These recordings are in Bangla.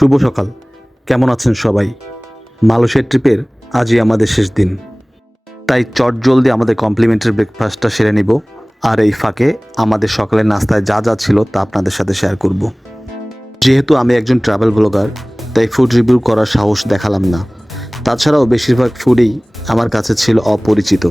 শুভ সকাল। কেমন আছেন সবাই? মালয়েশিয়া ট্রিপের আজই আমাদের শেষ দিন। তাই চট জলদি আমাদের কমপ্লিমেন্টারি ব্রেকফাস্টটা সেরে নিব। আর এই ফাঁকে আমাদের সকালের নাস্তায় যা যা ছিল তা আপনাদের সাথে শেয়ার করব। যেহেতু আমি একজন ট্রাভেল ব্লগার তাই ফুড রিভিউ করার সাহস দেখালাম না। তাছাড়াও বেশিরভাগ ফুডই আমার কাছে ছিল অপরিচিত।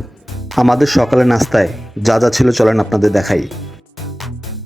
আমাদের সকালের নাস্তায় যা যা ছিল চলেন আপনাদের দেখাই।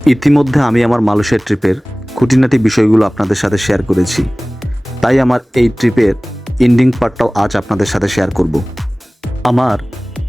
ইতিমধ্যে আমি আমার মালয়েশিয়া ট্রিপের খুঁটিনাটি বিষয়গুলো আপনাদের সাথে শেয়ার করেছি। তাই আমার এই ট্রিপের এন্ডিং পার্টটাও আজ আপনাদের সাথে শেয়ার করব। আমার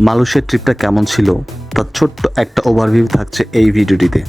মালয়েশিয়ার ট্রিপটা কেমন ছিল, তার ছোট্ট একটা ওভারভিউ থাকছে এই ভিডিওটিতে।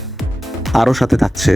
আরও সাথে থাকছে,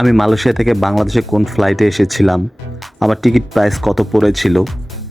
আমি মালয়েশিয়া থেকে বাংলাদেশে কোন ফ্লাইটে এসেছিলাম, আমার টিকিট প্রাইস কত পড়েছিল,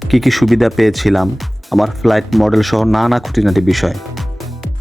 কী কী সুবিধা পেয়েছিলাম, আমার ফ্লাইট মডেল সহ নানা খুঁটিনাটি বিষয়।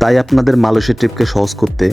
তাই আপনাদের মালয়েশিয়া ট্রিপকে সহজ করতে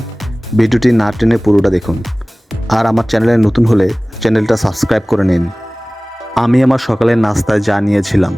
ভিডিওটি না টেনে পুরোটা দেখুন। আর আমার চ্যানেলে নতুন হলে চ্যানেলটা সাবস্ক্রাইব করে নিন। আমি আমার সকালের নাস্তায় যা নিয়েছিলাম।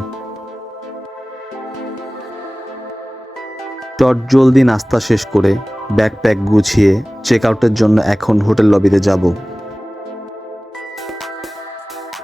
চট জলদি নাস্তা শেষ করে ব্যাগ প্যাক গুছিয়ে চেক আউটের জন্য এখন হোটেল লবিতে যাব।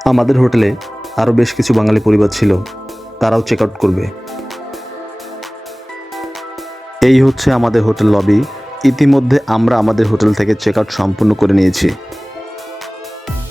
আমাদের হোটেলে আরও বেশ কিছু বাঙালি পরিবার ছিল, তারাও চেক আউট করবে। এই হচ্ছে আমাদের হোটেল লবি। ইতিমধ্যে আমরা আমাদের হোটেল থেকে চেক আউট সম্পূর্ণ করে নিয়েছি।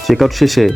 চেক আউট শেষে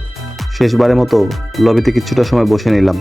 শেষবারের মতো লবিতে কিছুটা সময় বসে নিলাম।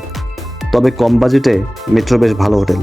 তবে কম বাজেটে মেট্রো বেশ ভালো হোটেল।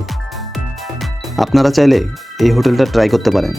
আপনারা চাইলে এই হোটেলটা ট্রাই করতে পারেন।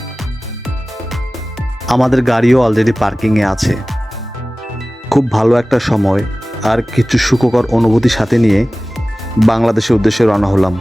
আমাদের গাড়িও অলরেডি পার্কিংয়ে আছে। খুব ভালো একটা সময় আর কিছু সুখকর অনুভূতি সাথে নিয়ে বাংলাদেশের উদ্দেশ্যে রওনা হলাম।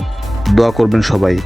দোয়া করবেন সবাই,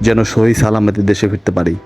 যেন সহি সালামতে দেশে ফিরতে পারি।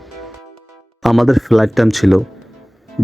আমাদের ফ্লাইট টাইম ছিল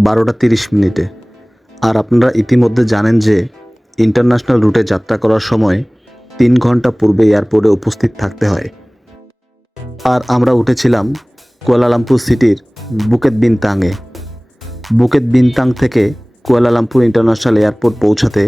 বারোটা তিরিশ মিনিটে। আর আপনারা ইতিমধ্যে জানেন যে ইন্টারন্যাশনাল রুটে যাত্রা করার সময় তিন ঘণ্টা পূর্বে এয়ারপোর্টে উপস্থিত থাকতে হয়। আর আমরা উঠেছিলাম কুয়ালালামপুর সিটির বুকেত বিনতাংয়ে বুকেত বিনতাং থেকে কুয়ালালামপুর ইন্টারন্যাশনাল এয়ারপোর্ট পৌঁছাতে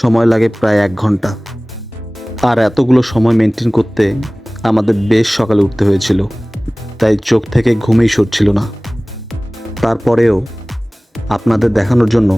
সময় লাগে প্রায় এক ঘণ্টা। আর এতগুলো সময় মেনটেন করতে আমাদের বেশ সকালে উঠতে হয়েছিল। তাই চোখ থেকে ঘুমেই সরছিল না। তারপরেও আপনাদের দেখানোর জন্য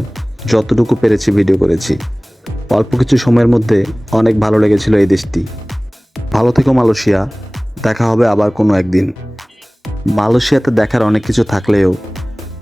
যতটুকু পেরেছি ভিডিও করেছি। অল্প কিছু সময়ের মধ্যে অনেক ভালো লেগেছিল এই দেশটি। ভালো থেকো মালয়েশিয়া, দেখা হবে আবার কোনো একদিন। মালয়েশিয়াতে দেখার অনেক কিছু থাকলেও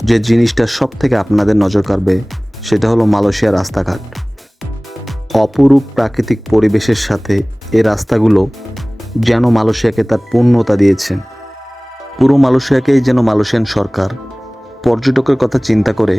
যে জিনিসটা সব থেকে আপনাদের নজর কাড়বে, সেটা হলো মালয়েশিয়ার রাস্তাঘাট। অপরূপ প্রাকৃতিক পরিবেশের সাথে এ রাস্তাগুলো যেন মালয়েশিয়াকে তার পূর্ণতা দিয়েছে। পুরো মালয়েশিয়াকেই যেন মালয়েশিয়ান সরকার পর্যটকের কথা চিন্তা করে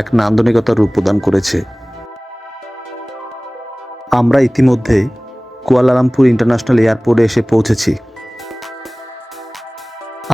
এক নান্দনিকতার রূপ প্রদান করেছে। আমরা ইতিমধ্যে কুয়ালালামপুর ইন্টারন্যাশনাল এয়ারপোর্টে এসে পৌঁছেছি।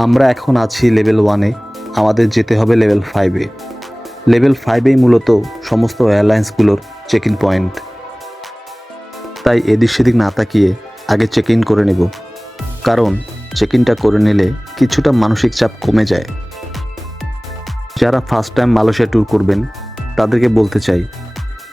আমরা এখন আছি লেভেল ওয়ানে, আমাদের যেতে হবে লেভেল ফাইভে লেভেল ফাইভেই মূলত সমস্ত এয়ারলাইন্সগুলোর চেক ইন পয়েন্ট তাই এদিক সেদিক না তাকিয়ে আগে চেক ইন করে নেব। কারণ চেক ইনটা করে নিলে কিছুটা মানসিক চাপ কমে যায়। যারা ফার্স্ট টাইম মালয়েশিয়া ট্যুর করবেন, তাদেরকে বলতে চাই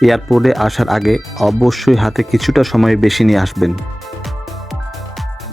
এয়ারপোর্টে আসার আগে অবশ্যই হাতে কিছুটা সময় বেশি নিয়ে আসবেন।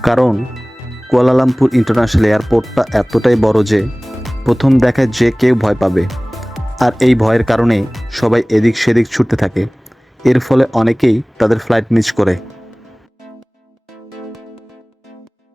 কারণ, কুয়ালালামপুর ইন্টারন্যাশনাল এয়ারপোর্টটা এতটাই বড় যে, প্রথম দেখায় যে কেউ ভয় পাবে। আর এই ভয়ের কারণেই সবাই এদিক সেদিক ছুটতে থাকে। এর ফলে অনেকেই তাদের ফ্লাইট মিস করে।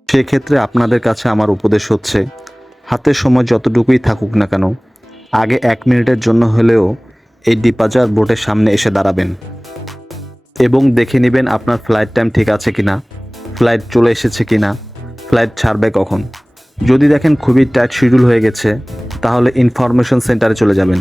সেক্ষেত্রে আপনাদের কাছে আমার উপদেশ হচ্ছে হাতের সময় যতটুকুই থাকুক না কেন আগে এক মিনিটের জন্য হলেও এই ডিপাজার বোটের সামনে এসে দাঁড়াবেন এবং দেখে নেবেন আপনার ফ্লাইট টাইম ঠিক আছে কিনা, ফ্লাইট চলে এসেছে কিনা, ফ্লাইট ছাড়বে কখন। যদি দেখেন খুবই টাইট শিডিউল হয়ে গেছে, তাহলে ইনফরমেশন সেন্টারে চলে যাবেন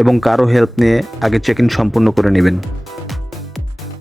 এবং কারও হেল্প নিয়ে আগে চেক ইন সম্পূর্ণ করে নেবেন।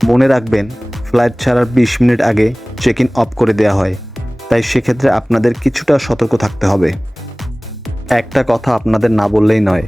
মনে রাখবেন, ফ্লাইট ছাড়ার বিশ মিনিট আগে চেক ইন অফ করে দেওয়া হয়, তাই সেক্ষেত্রে আপনাদের কিছুটা সতর্ক থাকতে হবে। একটা কথা আপনাদের না বললেই নয়।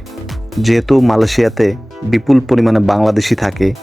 যেহেতু মালয়েশিয়াতে বিপুল পরিমাণে বাংলাদেশি থাকে,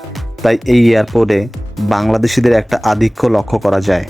তাই এই এয়ারপোর্টে বাংলাদেশিদের একটা আধিক্য লক্ষ্য করা যায়।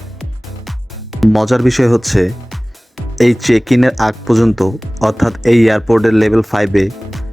মজার বিষয় হচ্ছে, এই চেক ইনের আগ পর্যন্ত, অর্থাৎ এই এয়ারপোর্টের লেভেল ফাইভে,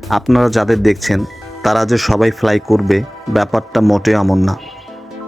আপনারা যাদের দেখছেন, তারা যে সবাই ফ্লাই করবে, ব্যাপারটা মোটেও এমন না।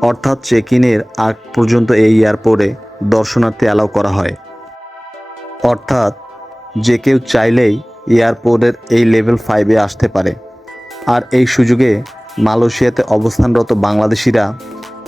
অর্থাৎ চেক ইনের আগ পর্যন্ত এই এয়ারপোর্টে দর্শনার্থী অ্যালাউ করা হয়। অর্থাৎ যে কেউ চাইলেই এয়ারপোর্টের এই লেভেল ফাইভে আসতে পারে। আর এই সুযোগে মালয়েশিয়াতে অবস্থানরত বাংলাদেশিরা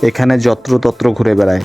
এখানে যত্রতত্র ঘুরে বেড়ায়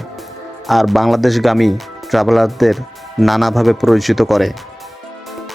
আর বাংলাদেশগামী ট্রাভেলারদের নানাভাবে পরিচিত করে।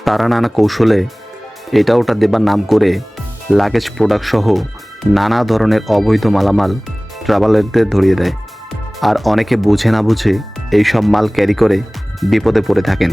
তারা নানা কৌশলে এটা ওটা দেবার নাম করে লাগেজ প্রোডাক্ট সহ নানা ধরনের অবৈধ মালামাল ট্রাভেলারদের ধরিয়ে দেয়। আর অনেকে বুঝে না বুঝে এই সব মাল ক্যারি করে বিপদে পড়ে থাকেন।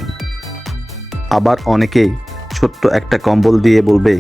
আবার অনেকেই ছোট্ট একটা কম্বল দিয়ে বলবে,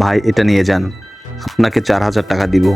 ভাই, এটা নিয়ে যান, আপনাকে চার হাজার টাকা দিব।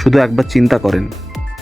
শুধু একবার চিন্তা করেন,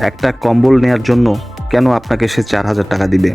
একটা কম্বল নেয়ার জন্য কেন আপনাকে সে চার হাজার টাকা দিবে?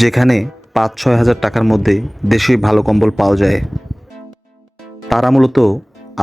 যেখানে পাঁচ, ছয় হাজার টাকার মধ্যে দেশেই ভালো কম্বল পাওয়া যায়। তারা মূলত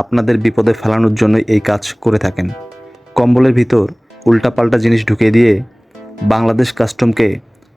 আপনাদের বিপদে ফেলানোর জন্য এই কাজ করে থাকেন। কম্বলের ভিতর উল্টাপাল্টা জিনিস ঢুকিয়ে দিয়ে বাংলাদেশ কাস্টমকে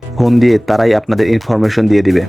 ফোন দিয়ে তারাই আপনাদের ইনফরমেশন দিয়ে দিবে।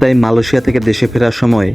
তাই মালয়েশিয়া থেকে দেশে ফেরার সময়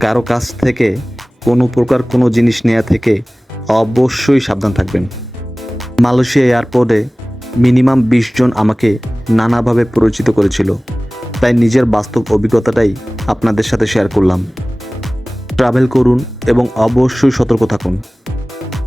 কারও কাছ থেকে কোনো প্রকার কোনো জিনিস নেওয়া থেকে অবশ্যই সাবধান থাকবেন। মালয়েশিয়া এয়ারপোর্টে মিনিমাম বিশ জন আমাকে নানাভাবে পরিচিত করেছিল। তাই নিজের বাস্তব অভিজ্ঞতাটাই আপনাদের সাথে শেয়ার করলাম। ট্রাভেল করুন এবং অবশ্যই সতর্ক থাকুন।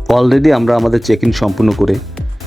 অলরেডি আমরা আমাদের চেক ইন সম্পূর্ণ করে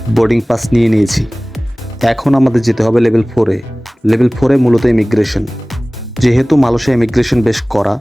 বোর্ডিং পাস নিয়ে নিয়েছি। এখন আমাদের যেতে হবে লেভেল ফোরে লেভেল ফোরে মূলত ইমিগ্রেশন যেহেতু মালয়েশিয়া ইমিগ্রেশন বেশ করা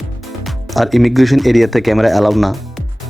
আর ইমিগ্রেশন এরিয়াতে ক্যামেরা অ্যালাউ না,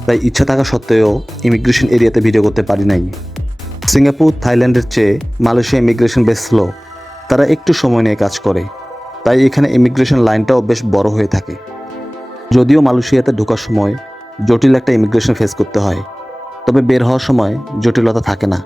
তাই ইচ্ছা থাকা সত্ত্বেও ইমিগ্রেশন এরিয়াতে ভিডিও করতে পারি নাই। সিঙ্গাপুর, থাইল্যান্ডের চেয়ে মালয়েশিয়া ইমিগ্রেশন বেশ স্লো তারা একটু সময় নিয়ে কাজ করে, তাই এখানে ইমিগ্রেশন লাইনটাও বেশ বড় হয়ে থাকে। যদিও মালয়েশিয়াতে ঢোকার সময় জটিল একটা ইমিগ্রেশন ফেস করতে হয়, তবে বের হওয়ার সময় জটিলতা থাকে না,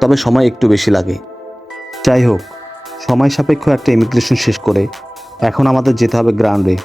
তবে সময় একটু বেশি লাগে। যাই হোক, সময় সাপেক্ষ একটা ইমিগ্রেশন শেষ করে এখন আমাদের যেতে হবে গ্রাউন্ডে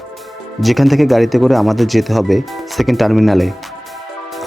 যেখান থেকে গাড়িতে করে আমাদের যেতে হবে সেকেন্ড টার্মিনালে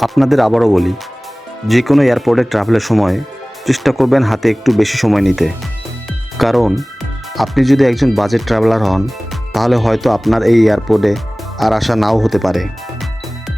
আপনাদের আবারও বলি, যে কোনো এয়ারপোর্টে ট্রাভেলের সময় চেষ্টা করবেন হাতে একটু বেশি সময় নিতে। কারণ, আপনি যদি একজন বাজেট ট্রাভেলার হন, তাহলে হয়তো আপনার এই এয়ারপোর্টে আর আসা নাও হতে পারে।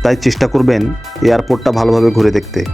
তাই চেষ্টা করবেন এয়ারপোর্টটা ভালোভাবে ঘুরে দেখতে।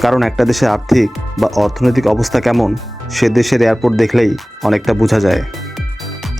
কারণ একটা দেশের আর্থিক বা অর্থনৈতিক অবস্থা কেমন, সে দেশের এয়ারপোর্ট দেখলেই অনেকটা বোঝা যায়।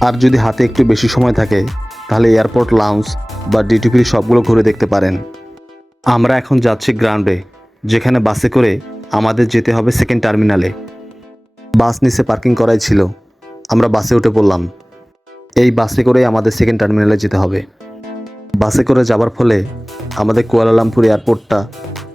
আর যদি হাতে একটু বেশি সময় থাকে, তাহলে এয়ারপোর্ট লাউঞ্জ বা ডিটিপির সবগুলো ঘুরে দেখতে পারেন। আমরা এখন যাচ্ছি গ্রাউন্ডে যেখানে বাসে করে আমাদের যেতে হবে সেকেন্ড টার্মিনালে। বাস নিচে পার্কিং করাই ছিল। আমরা বাসে উঠে পড়লাম। এই বাসে করেই আমাদের সেকেন্ড টার্মিনালে যেতে হবে। বাসে করে যাবার ফলে আমাদের কুয়ালালামপুর এয়ারপোর্টটা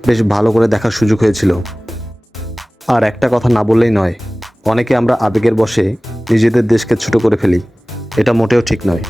বেশ ভালো করে দেখার সুযোগ হয়েছিল। আর একটা কথা না বললেই নয়, অনেকে আমরা আবেগের বসে নিজেদের দেশকে ছোট করে ফেলি। এটা মোটেও ঠিক নয়।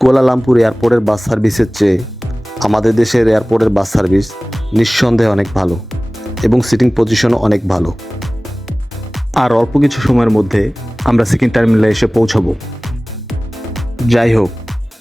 কুয়ালালামপুর এয়ারপোর্টের বাস সার্ভিসের চেয়ে আমাদের দেশের এয়ারপোর্টের বাস সার্ভিস নিঃসন্দেহে অনেক ভালো এবং সিটিং পজিশনও অনেক ভালো। আর অল্প কিছু সময়ের মধ্যে আমরা সেকেন্ড টার্মিনালে এসে পৌঁছাবো। যাই হোক,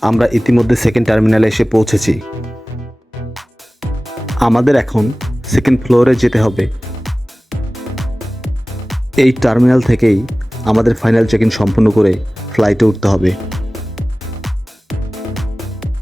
আমরা ইতিমধ্যে সেকেন্ড টার্মিনালে এসে পৌঁছেছি। আমাদের এখন সেকেন্ড ফ্লোরে যেতে হবে। এই টার্মিনাল থেকেই আমাদের ফাইনাল চেক ইন সম্পূর্ণ করে ফ্লাইটে উঠতে হবে।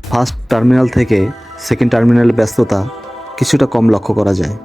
ফার্স্ট টার্মিনাল থেকে সেকেন্ড টার্মিনালের ব্যস্ততা কিছুটা কম লক্ষ্য করা যায়।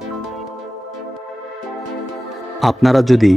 আপনারা যদি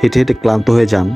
হেঁটে হেঁটে ক্লান্ত হয়ে যান,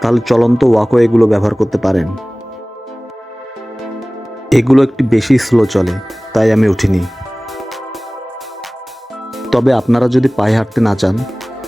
তাহলে চলন্ত ওয়াকওয়েগুলো ব্যবহার করতে পারেন। এগুলো একটু বেশি স্লো চলে, তাই আমি উঠিনি। তবে আপনারা যদি পায়ে হাঁটতে না চান,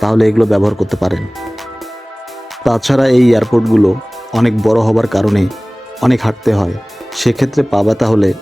তাহলে এগুলো ব্যবহার করতে পারেন। তাছাড়া এই এয়ারপোর্টগুলো অনেক বড় হবার কারণে অনেক হাঁটতে হয়। সেক্ষেত্রে পা ব্যথা হলে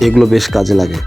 এগুলো বেশ কাজে লাগে।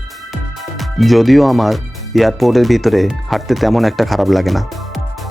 যদিও আমার এয়ারপোর্টের ভিতরে হাঁটতে তেমন একটা খারাপ লাগে না।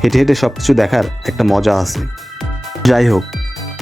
হেঁটে হেঁটে সব কিছু দেখার একটা মজা আছে। যাই হোক,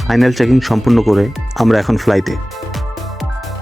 ফাইনাল চেকিং সম্পূর্ণ করে আমরা এখন ফ্লাইটে।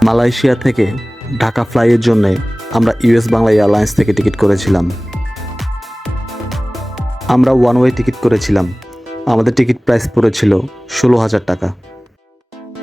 মালয়েশিয়া থেকে ঢাকা ফ্লাইয়ের জন্য আমরা ইউএস বাংলা এয়ারলাইন্স থেকে টিকিট করেছিলাম। আমরা ওয়ান ওয়ে টিকিট করেছিলাম। আমাদের টিকিট প্রাইস পড়েছিল ষোলো হাজার টাকা।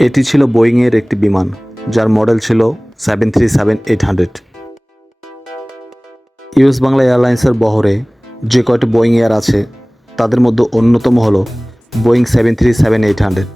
এটি ছিল বোয়িংয়ের একটি বিমান, যার মডেল ছিল seven three seven eight hundred. US Bangla এয়ারলাইন্সের বহরে যে কয়টি বোয়িং এয়ার আছে, তাদের মধ্যে অন্যতম হল Boeing seven three seven eight hundred.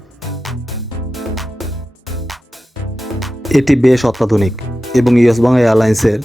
এটি বেশ অত্যাধুনিক এবং ইউএস বাংলা এয়ারলাইন্সের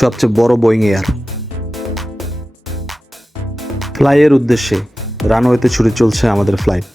সবচেয়ে বড় বোয়িং এয়ার। ফ্লাইয়ের উদ্দেশ্যে রানওয়েতে ছুটে চলছে আমাদের ফ্লাইট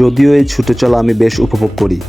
যদিও এই ছুটে চলা আমি বেশ উপভোগ করি।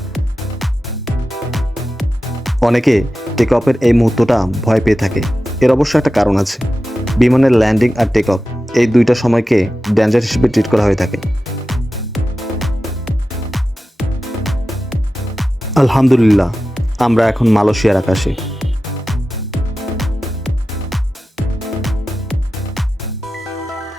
অনেকে টেক অফের এই মুহূর্তটা ভয় পেয়ে থাকে। এর অবশ্য একটা কারণ আছে। বিমানের ল্যান্ডিং আর টেক অফ এই দুইটা সময়কে ডেঞ্জার হিসেবে ট্রিট করা হয়ে থাকে। আলহামদুলিল্লাহ, আমরা এখন মালয়েশিয়ার আকাশে।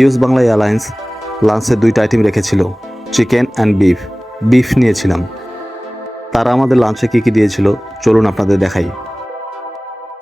ইউএস বাংলা এয়ারলাইন্স লাঞ্চে দুইটা আইটেম রেখেছিল, চিকেন অ্যান্ড বিফ বিফ নিয়েছিলাম। তারা আমাদের লাঞ্চে কী কী দিয়েছিল, চলুন আপনাদের দেখাই।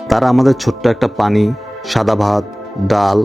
তারা আমাদের ছোট্ট একটা পানি, সাদা ভাত, ডাল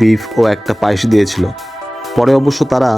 বিফ ও একটা পায়েস দিয়েছিল। পরে অবশ্য তারা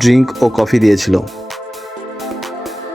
ড্রিঙ্ক ও কফি দিয়েছিল।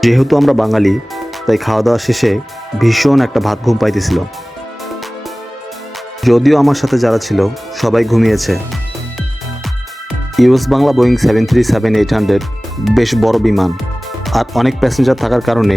যেহেতু আমরা বাঙালি, তাই খাওয়া দাওয়া শেষে ভীষণ একটা ভাত ঘুম পাইতেছিল। যদিও আমার সাথে যারা ছিল, সবাই ঘুমিয়েছে। US Bangla Boeing seven three seven eight hundred বেশ বড় বিমান। আর অনেক প্যাসেঞ্জার থাকার কারণে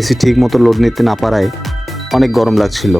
এসি ঠিক মতো লোড নিতে না পারায় অনেক গরম লাগছিল।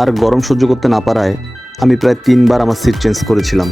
আর গরম সহ্য করতে না পারায় আমি প্রায় তিনবার আমার সিট চেঞ্জ করেছিলাম।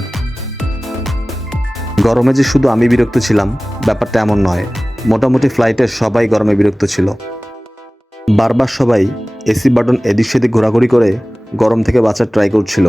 গরমে যে শুধু আমি বিরক্ত ছিলাম, ব্যাপারটা এমন নয়, মোটামুটি ফ্লাইটে সবাই গরমে বিরক্ত ছিল। বারবার সবাই এসি বাটন এদিক সেদিক ঘোরাঘুরি করে গরম থেকে বাঁচার ট্রাই করছিল।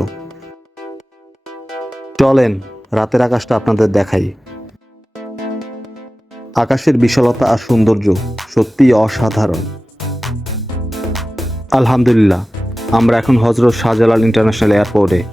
চলেন, রাতের আকাশটা আপনাদের দেখাই। আকাশের বিশালতা আর সৌন্দর্য সত্যিই অসাধারণ। আলহামদুলিল্লাহ, আমরা এখন হজরত শাহজালাল ইন্টারন্যাশনাল এয়ারপোর্টে।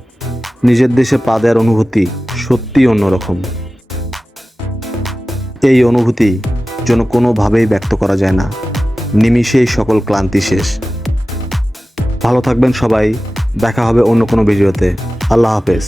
নিজের দেশে পা দেওয়ার অনুভূতি সত্যিই অন্যরকম। এই অনুভূতি যেন কোনোভাবেই ব্যক্ত করা যায় না। নিমিষেই সকল ক্লান্তি শেষ। ভালো থাকবেন সবাই, দেখা হবে অন্য কোনো ভিডিওতে। আল্লাহ হাফেজ।